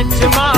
It's my